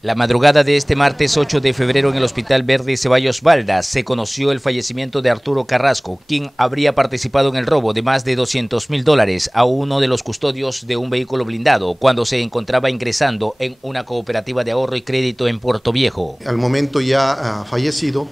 La madrugada de este martes 8 de febrero en el Hospital Verde Ceballos Valda se conoció el fallecimiento de Arturo Carrasco, quien habría participado en el robo de más de 200 mil dólares a uno de los custodios de un vehículo blindado cuando se encontraba ingresando en una cooperativa de ahorro y crédito en Puerto Viejo. Al momento ya fallecido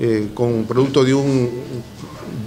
eh, con producto de un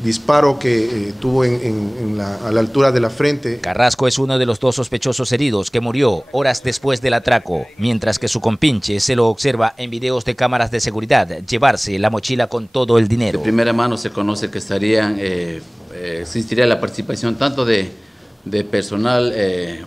disparo que eh, tuvo en, a la altura de la frente. Carrasco es uno de los dos sospechosos heridos que murió horas después del atraco, mientras que su compinche se lo observa en videos de cámaras de seguridad llevarse la mochila con todo el dinero. De primera mano se conoce que estarían, eh, eh, existiría la participación tanto de, de personal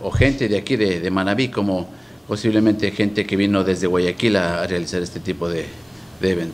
o gente de aquí de, de Manabí como posiblemente gente que vino desde Guayaquil a realizar este tipo de,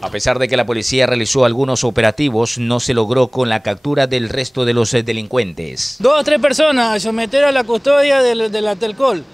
a pesar de que la policía realizó algunos operativos, no se logró con la captura del resto de los eh, delincuentes. Dos o tres personas a someter a la custodia del, de la Telcol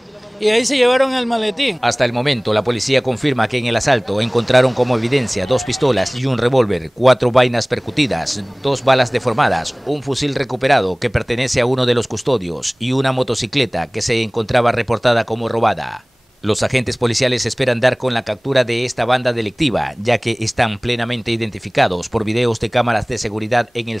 y ahí se llevaron el maletín. Hasta el momento, la policía confirma que en el asalto encontraron como evidencia dos pistolas y un revólver, cuatro vainas percutidas, dos balas deformadas, un fusil recuperado que pertenece a uno de los custodios y una motocicleta que se encontraba reportada como robada. Los agentes policiales esperan dar con la captura de esta banda delictiva, ya que están plenamente identificados por videos de cámaras de seguridad en el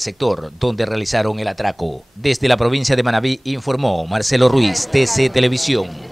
sector donde realizaron el atraco. Desde la provincia de Manabí informó Marcelo Ruiz, TC Televisión.